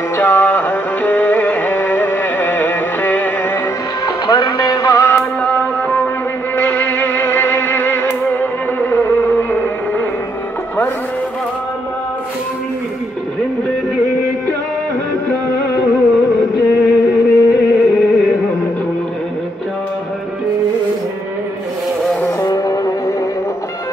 चाहते हैं मरने वाला मरने वाला ज़िंदगी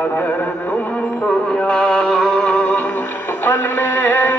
अगर तुम तो में